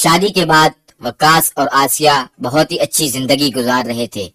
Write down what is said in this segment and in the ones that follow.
शादी के बाद वकास और आसिया बहुत ही अच्छी ज़िंदगी गुजार रहे थे।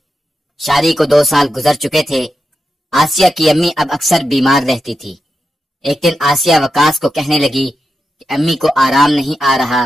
शादी को दो साल गुजर चुके थे। आसिया की अम्मी अब अक्सर बीमार रहती थी। एक दिन आसिया वकास को कहने लगी कि अम्मी को आराम नहीं आ रहा,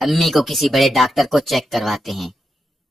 अम्मी को किसी बड़े डॉक्टर को चेक करवाते हैं।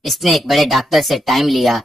इसने एक बड़े डॉक्टर से टाइम लिया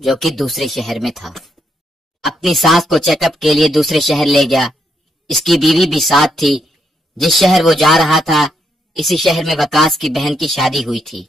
जो कि दूसरे शहर में था। अपनी सास को चेकअप के लिए दूसरे शहर ले गया। इसकी बीवी भी साथ थी। जिस शहर वो जा रहा था इसी शहर में वकास की बहन की शादी हुई थी।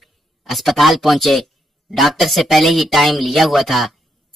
अस्पताल पहुँचे। डॉक्टर से पहले ही टाइम लिया हुआ था।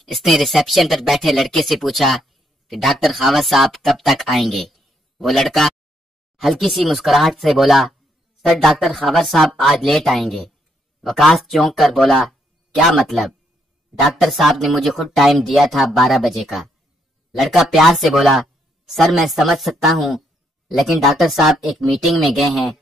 इसने रिसेप्शन पर बैठे लड़के से पूछा कि डॉक्टर खावत साहब कब तक आएँगे? वो लड़का हल्की सी मुस्कुराहट से बोला, सर, डॉक्टर खावर साहब आज लेट आएँगे। वकास चौंक कर बोला, क्या मतलब? डॉक्टर साहब ने मुझे खुद टाइम दिया था बारह बजे का। लड़का प्यार से बोला, सर, मैं समझ सकता हूँ, लेकिन डॉक्टर साहब एक मीटिंग में गए हैं।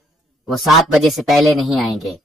वो सात बजे से पहले नहीं आएँगे।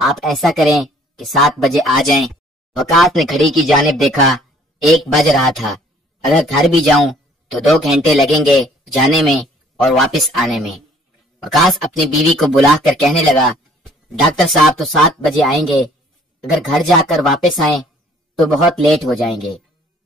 आप ऐसा करें कि सात बजे आ जाएँ। वकास ने घड़ी की जानब देखा, एक बज रहा था। अगर घर भी जाऊँ तो दो घंटे लगेंगे जाने में और वापस आने में। वकास अपनी बीवी को बुलाकर कहने लगा, डॉक्टर साहब तो सात बजे आएँगे। अगर घर जाकर वापस आए तो बहुत लेट हो जाएँगे।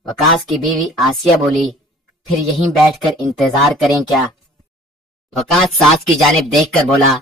वकास की बीवी आसिया बोली, फिर यहीं बैठकर इंतज़ार करें क्या? वकास सास की जानिब देखकर बोला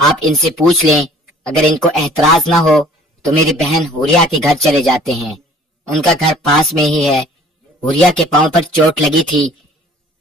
आप इनसे पूछ लें, अगर इनको एतराज़ ना हो तो मेरी बहन हुरिया के घर चले जाते हैं। उनका घर पास में ही है। हुरिया के पाँव पर चोट लगी थी,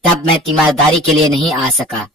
तब मैं तीमारदारी के लिए नहीं आ सका।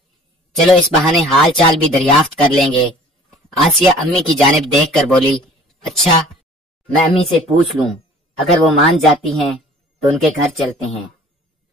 चलो इस बहाने हाल चाल भी दरियाफ्त कर लेंगे। आसिया अम्मी की जानब देख कर बोली अच्छा मैं अम्मी से पूछ लूँ, अगर वो मान जाती हैं तो उनके घर चलते हैं।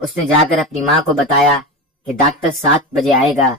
उसने जाकर अपनी माँ को बताया कि डॉक्टर सात बजे आएगा,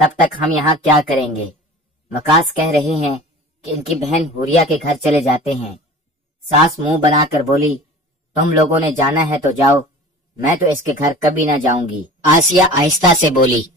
तब तक हम यहाँ क्या करेंगे? मकास कह रहे हैं कि इनकी बहन हुरिया के घर चले जाते हैं। सास मुँह बनाकर बोली, तुम लोगों ने जाना है तो जाओ, मैं तो इसके घर कभी ना जाऊँगी। आसिया आहिस्ता से बोली,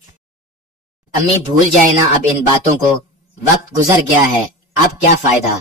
अम्मी भूल जाए ना अब इन बातों को, वक्त गुजर गया है, अब क्या फ़ायदा?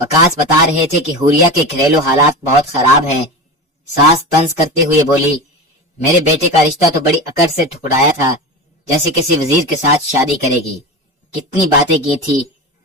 वकास बता रहे थे कि हुरिया के घरेलू हालात बहुत खराब हैं। सास तंज करते हुए बोली, मेरे बेटे का रिश्ता तो बड़ी अकड़ से ठुकराया था, जैसे किसी वज़ीर के साथ शादी करेगी। कितनी बातें की थी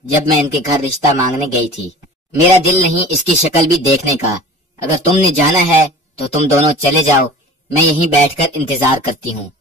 जब मैं इनके घर रिश्ता मांगने गई थी। मेरा दिल नहीं इसकी शक्ल भी देखने का। अगर तुमने जाना है तो तुम दोनों चले जाओ। मैं यहीं बैठकर इंतज़ार करती हूँ।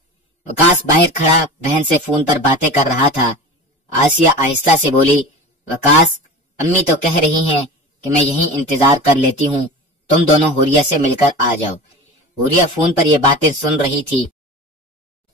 वकास बाहर खड़ा बहन से फ़ोन पर बातें कर रहा था। आसिया आहिस्ता से बोली, वकास, अम्मी तो कह रही हैं कि मैं यहीं इंतज़ार कर लेती हूँ। तुम दोनों हुरिया से मिलकर आ जाओ। हुरिया फ़ोन पर ये बातें सुन रही थी।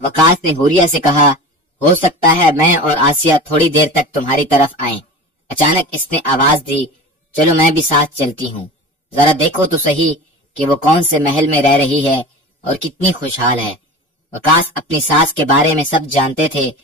वकास ने हुरिया से कहा हो सकता है मैं और आसिया थोड़ी देर तक तुम्हारी तरफ़ आए। अचानक इसने आवाज़ दी, चलो मैं भी साथ चलती हूँ। जरा देखो तो सही कि वो कौन से महल में रह रही है और कितनी खुशहाल है। वकास अपनी सास के बारे में सब जानते थे।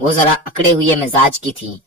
वो जरा अकड़े हुए मिजाज की थी।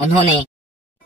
उन्होंने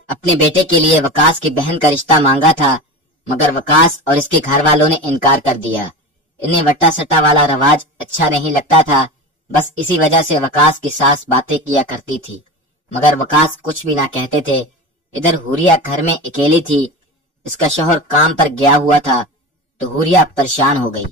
अपने बेटे के लिए वकास की बहन का रिश्ता मांगा था, मगर वकास और इसके घर वालों ने इनकार कर दिया। इन्हें वट्टा सट्टा वाला रवाज अच्छा नहीं लगता था। बस इसी वजह से वकास की सास बातें किया करती थी। मगर वकास कुछ भी ना कहते थे। इधर हुरिया घर में अकेली थी। इसका शोहर काम पर गया हुआ था तो हुरिया परेशान हो गई।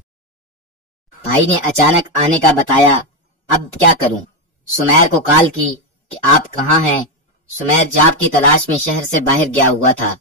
भाई ने अचानक आने का बताया, अब क्या करूँ? सुमैर को कॉल की कि आप कहाँ हैं? सुमैर जाप की तलाश में शहर से बाहर गया हुआ था।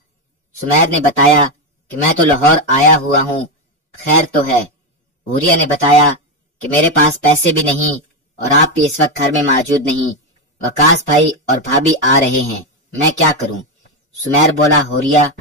सुमैर ने बताया कि मैं तो लाहौर आया हुआ हूँ। खैर तो है। हुरिया ने बताया कि मेरे पास पैसे भी नहीं और आप भी इस वक्त घर में मौजूद नहीं। वकास भाई और भाभी आ रहे हैं। मैं क्या करूँ? सुमैर बोला, होरिया,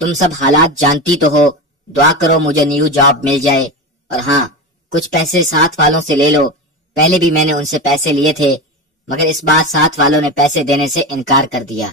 तुम सब हालात जानती तो हो। दुआ करो मुझे न्यू जॉब मिल जाए। और हाँ कुछ पैसे साथ वालों से ले लो। पहले भी मैंने उनसे पैसे लिए थे, मगर इस बार साथ वालों ने पैसे देने से इनकार कर दिया।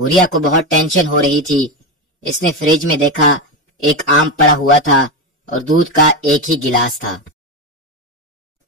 हुरिया को बहुत टेंशन हो रही थी। इसने फ्रिज में देखा, एक आम पड़ा हुआ था और दूध का एक ही गिलास था।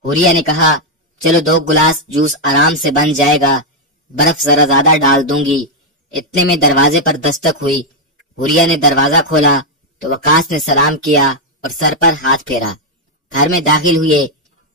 हुरिया ने कहा चलो दो गिलास जूस आराम से बन जाएगा। बर्फ़ जरा ज़्यादा डाल दूँगी। इतने में दरवाजे पर दस्तक हुई। हुरिया ने दरवाज़ा खोला तो वकास ने सलाम किया और सर पर हाथ फेरा। घर में दाखिल हुए।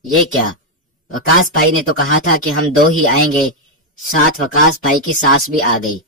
ये क्या? वकास भाई ने तो कहा था कि हम दो ही आएँगे। साथ वकास भाई की सास भी आ गई।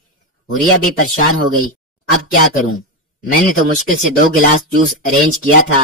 हुरिया भी परेशान हो गई। अब क्या करूँ? मैंने तो मुश्किल से दो गिलास जूस अरेंज किया था।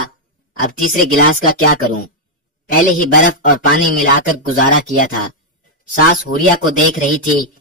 अब तीसरे गिलास का क्या करूँ? पहले ही बर्फ़ और पानी मिलाकर गुजारा किया था। सास हुरिया को देख रही थी।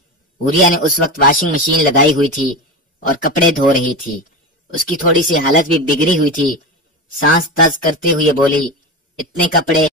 हुरिया ने उस वक्त वॉशिंग मशीन लगाई हुई थी और कपड़े धो रही थी। उसकी थोड़ी सी हालत भी बिगड़ी हुई थी। सांस तज करते हुए बोली, इतने कपड़े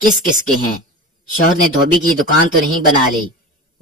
किस किस के हैं? शोहर ने धोबी की दुकान तो नहीं बना ली।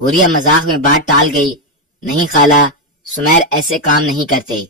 हुरिया मज़ाक में बात टाल गई, नहीं खाला, सुमैर ऐसे काम नहीं करते।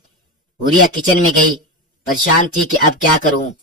हुरिया किचन में गई, परेशान थी कि अब क्या करूँ?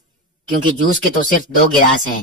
क्योंकि जूस के तो सिर्फ़ दो गिलास हैं।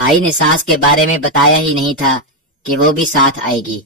भाई ने सास के बारे में बताया ही नहीं था कि वो भी साथ आएगी।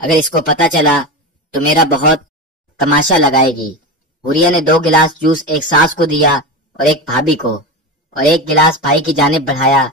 अगर इसको पता चला तो मेरा बहुत तमाशा लगाएगी। हुरिया ने दो गिलास जूस एक सास को दिया और एक भाभी को, और एक गिलास भाई की जानब बढ़ाया।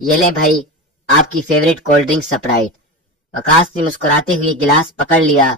ये ले भाई, आपकी favourite cold drink Sprite. Waqas ने मुस्कुराते हुए गिलास पकड़ लिया।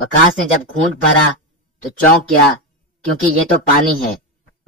वकास ने जब घूंट भरा तो चौंक गया, क्योंकि ये तो पानी है।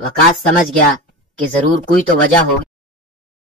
वकास समझ गया कि ज़रूर कोई तो वजह होगी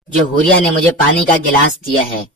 जो हुरिया ने मुझे पानी का गिलास दिया है।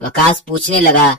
वकास पूछने लगा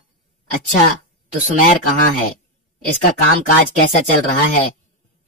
अच्छा तो सुमेर कहाँ है? इसका काम काज कैसा चल रहा है?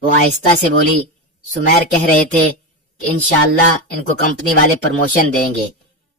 वो आहिस्ता से बोली, सुमेर कह रहे थे कि इनशाला इनको कंपनी वाले प्रमोशन देंगे।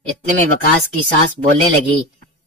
इतने में वकास की सास बोलने लगी,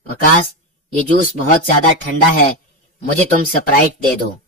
वकास, ये जूस बहुत ज़्यादा ठंडा है, मुझे तुम स्प्राइट दे दो।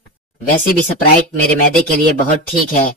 वैसे भी स्प्राइट मेरे मैदे के लिए बहुत ठीक है।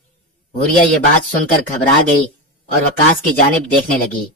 हुरिया ये बात सुनकर घबरा गई और वकास की जानब देखने लगी।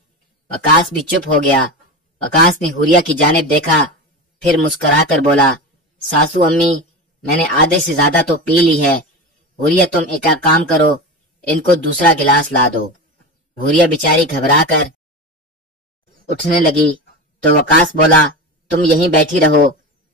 वकास भी चुप हो गया। वकास ने हुरिया की जानब देखा, फिर मुस्कुरा कर बोला, सासू अम्मी, मैंने आधे से ज़्यादा तो पी ली है। हुरिया, तुम एक काम करो, इनको दूसरा गिलास ला दो। हुरिया बिचारी घबरा कर उठने लगी। तो वकास बोला, तुम यहीं बैठी रहो,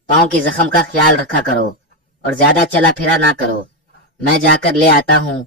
पाँव के जख्म का ख्याल रखा करो और ज़्यादा चला फिरा ना करो। मैं जाकर ले आता हूँ।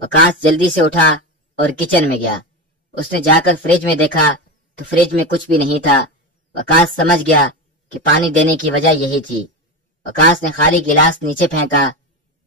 वकास जल्दी से उठा और किचन में गया। उसने जाकर फ्रिज में देखा तो फ्रिज में कुछ भी नहीं था। वकास समझ गया कि पानी देने की वजह यही थी। वकास ने खाली गिलास नीचे फेंका।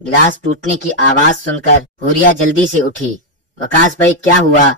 गिलास टूटने की आवाज़ सुनकर हुरिया जल्दी से उठी। वकास, भाई, क्या हुआ?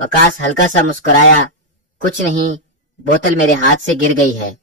वकास हल्का सा मुस्कुराया। कुछ नहीं, बोतल मेरे हाथ से गिर गई है।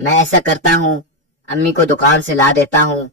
मैं ऐसा करता हूँ, अम्मी को दुकान से ला देता हूँ।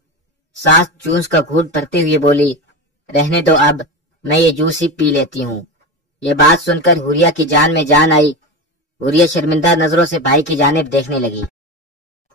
सास जूस का घूट भरते हुए बोली, रहने दो अब। मैं ये जूस ही पी लेती हूँ। ये बात सुनकर हुरिया की जान में जान आई। हुरिया शर्मिंदा नज़रों से भाई की जानेब देखने लगी।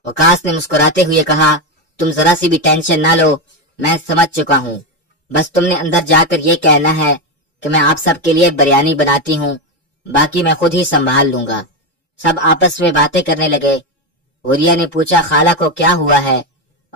वकास ने मुस्कुराते हुए कहा, तुम जरा सी भी टेंशन ना लो, मैं समझ चुका हूँ। बस तुमने अंदर जाकर ये कहना है कि मैं आप सब के लिए बिरयानी बनाती हूँ। बाकी मैं खुद ही संभाल लूँगा। सब आपस में बातें करने लगे। हुरिया ने पूछा, खाला को क्या हुआ है?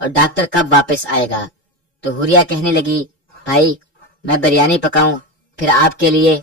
और डॉक्टर कब वापस आएगा? तो हुरिया कहने लगी, भाई मैं बिरयानी पकाऊं। फिर आपके लिए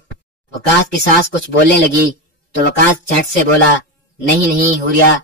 वकास की सास कुछ बोलने लगी। तो वकास झट से बोला, नहीं नहीं, हुरिया,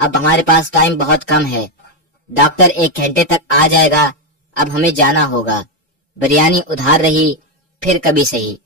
अब हमारे पास टाइम बहुत कम है। डॉक्टर एक घंटे तक आ जाएगा, अब हमें जाना होगा। बिरयानी उधार रही, फिर कभी सही।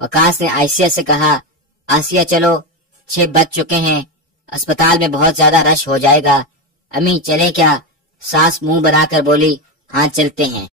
वकास ने आसिया से कहा, आसिया, चलो, छह बज चुके हैं। अस्पताल में बहुत ज़्यादा रश हो जाएगा। अम्मी, चले क्या? सास मुँह बनाकर बोली हाँ चलते हैं।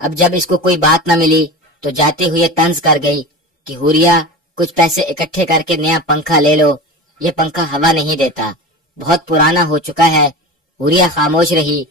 अब जब इसको कोई बात न मिली तो जाते हुए तंज कर गई कि, हुरिया, कुछ पैसे इकट्ठे करके नया पंखा ले लो। ये पंखा हवा नहीं देता। बहुत पुराना हो चुका है। हुरिया खामोश रही।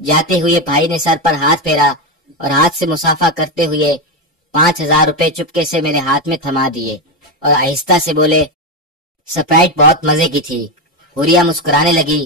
जाते हुए भाई ने सर पर हाथ फेरा और हाथ से मुसाफा करते हुए पाँच हज़ार रुपए चुपके से मेरे हाथ में थमा दिए और आहिस्ता से बोले स्प्राइट बहुत मज़े की थी। हुरिया मुस्कुराने लगी।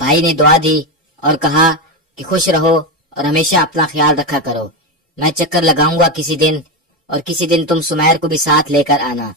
भाई ने दुआ दी और कहा कि, खुश रहो और हमेशा अपना ख्याल रखा करो। मैं चक्कर लगाऊँगा किसी दिन, और किसी दिन तुम सुमैर को भी साथ लेकर आना।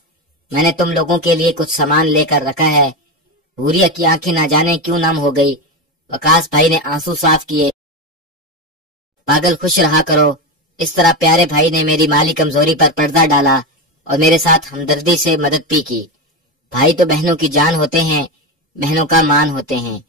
मैंने तुम लोगों के लिए कुछ सामान लेकर रखा है। हुरिया की आँखें ना जाने क्यों नम हो गई। वकास भाई ने आँसू साफ़ किए। पागल खुश रहा करो। इस तरह प्यारे भाई ने मेरी माली कमज़ोरी पर पर्दा डाला और मेरे साथ हमदर्दी से मदद भी की। भाई तो बहनों की जान होते हैं, बहनों का मान होते हैं।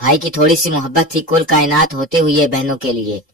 भाई की थोड़ी सी मोहब्बत थी, कुल कायनात होते हुए बहनों के लिए।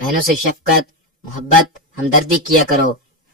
बहनों से शफकत मोहब्बत हमदर्दी किया करो,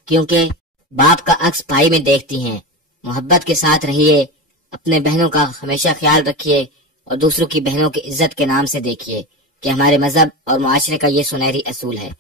क्योंकि बाप का अक्स भाई में देखती हैं। मोहब्बत के साथ रहिए, अपने बहनों का हमेशा ख्याल रखिए और दूसरों की बहनों की इज़्ज़त के नाम से देखिए कि हमारे मज़हब और माशरे का ये सुनहरी असूल है।